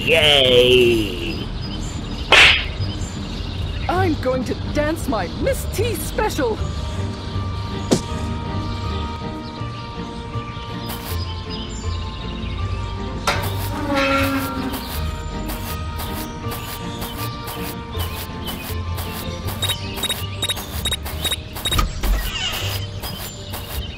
Yay! I'm going to dance my Miss T special.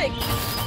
I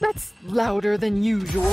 That's louder than usual.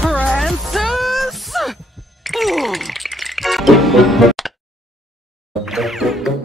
Francis!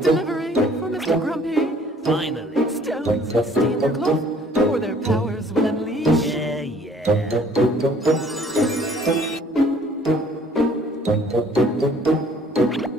Delivery for Mr. Grumpy. Finally. Stones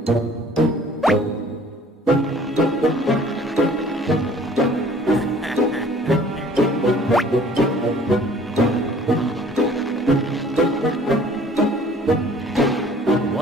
What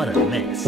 a mess.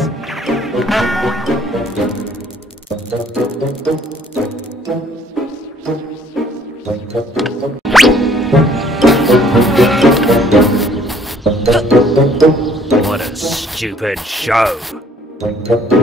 What a stupid show. Thank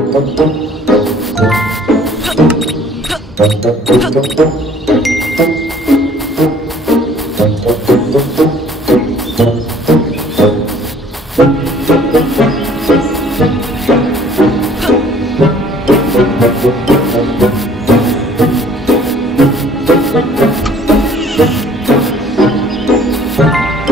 you.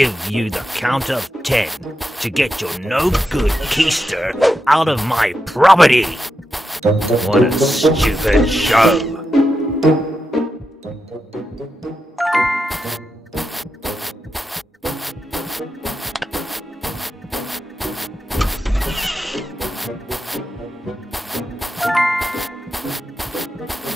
Give you the count of ten to get your no good keister out of my property. What a stupid show.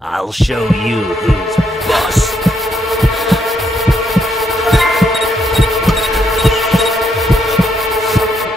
I'll show you who's boss.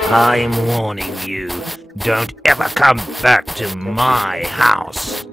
I'm warning you, don't ever come back to my house.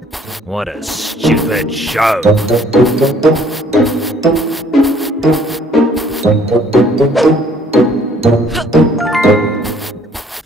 What a stupid show.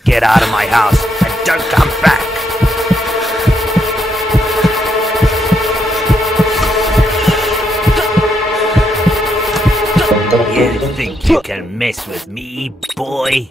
Get out of my house and don't come back. You think you can mess with me, boy?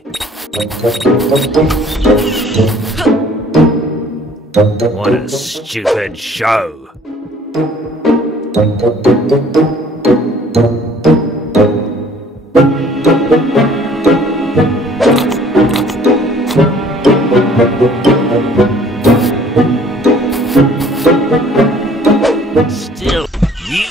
What a stupid show.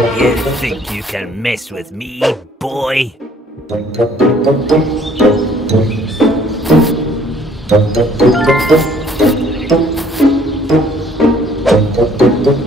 You think you can mess with me, boy?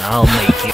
I'll make you.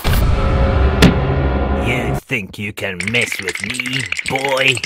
You think you can mess with me, boy?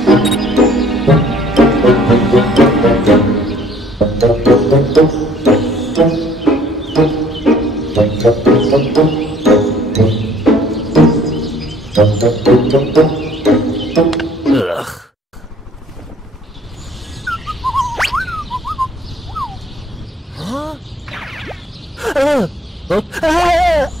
嗯，嗯，啊！